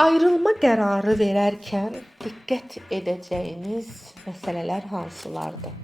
Ayrılma qərarı verərkən diqqət edəcəyiniz məsələlər hansılardır?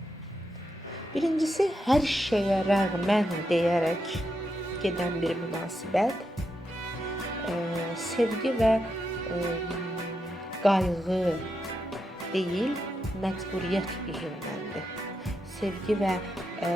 Birincisi, hər şeyə rəğmən deyərək gedən bir münasibət, sevgi və qayğı deyil, məcburiyyət üzündəndir. Sevgi və e,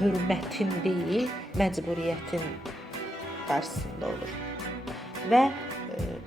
hörmətin deyil, məcburiyyətin qarşısında olur. Və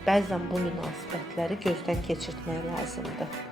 bəzən bu münasibətləri gözdən keçirtmək lazımdır.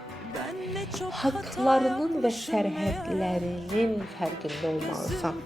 Haqlarının və sərhədlərinin fərqində olmalısan.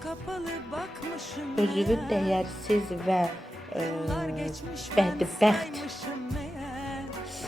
Özünü dəyərsiz və e, bədbəxt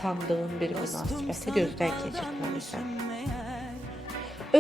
sandığın bir münasibəti gözdən keçirtməlisən.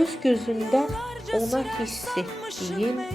Öz gözündə ona hiss etdiyin e,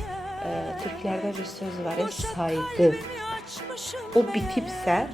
Türklərdə bir söz var, ya, sayğı. O bitibsə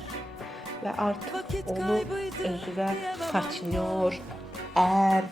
və artıq onu özünə partnyor, ər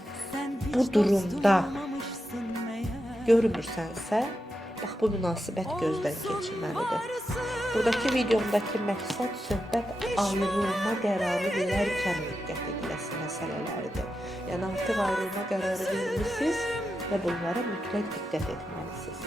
bu durumda görmürsənsə, bax bu münasibət gözdən keçirməlidir. Buradakı videomdakı məqsəd söhbət ayrılma qərarı verərkən diqqət ediləsi məsələləridir. Yəni artıq ayrılma qərarı vermisiniz və bunlara mütləq diqqət etməlisiniz.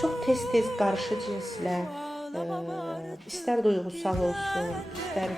Çox tez-tez qarşı cinslə ə, istər duyğusal olsun, istər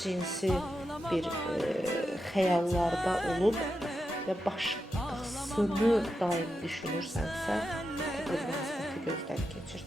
cinsi bir ə, xəyallarda olub və başqasını daim düşünürsənsə, bu münasibəti gözdən keçirt.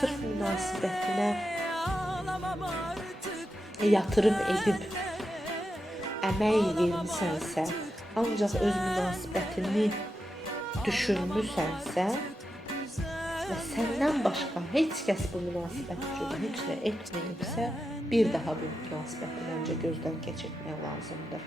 Sırf münasibətinə yatırım edib əmək vermisənsə, ancaq öz münasibətini düşünmüsənsə və səndən başqa heç kəs bu münasibət nə etməyibsə, bir daha bu münasibəti məncə gözdən keçirtmək lazımdır.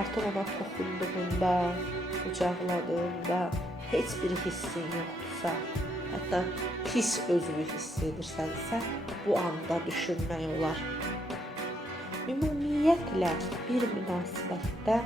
Artıq ona toxunduğunda, qucaqladığında heç bir hissin yoxdursa, hətta pis özünü hiss edirsənsə, bu anda düşünmək olar. Ümumiyyətlə bir münasibətdə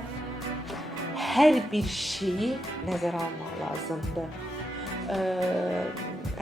hər bir şeyi nəzərə almaq lazımdır.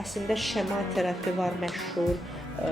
Əslində şəma terapi var məşhur ə,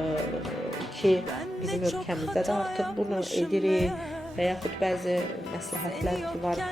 ki, bizim ölkəmizdə də artıq bunu edirik və yaxud bəzi məsləhətlər ki var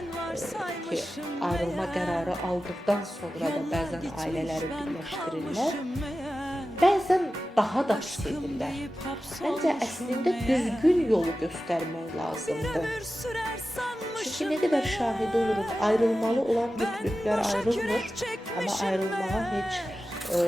ki, ayrılma qərarı aldıqdan sonra da bəzən ailələri birləşdirirlər. Bəzən daha da pis edirlər. Məncə əslində düzgün yolu göstərmək lazımdır. Çünki nə qədər şahid oluruq, ayrılmalı olan bütünlüklər ayrılmır, amma ayrılmağa heç e,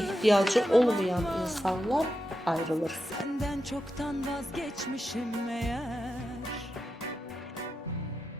ehtiyacı olmayan insanlar ayrılır. Senden çoktan vazgeçmişim meğer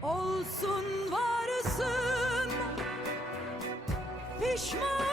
Olsun varsın Pişman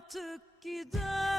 artık gider.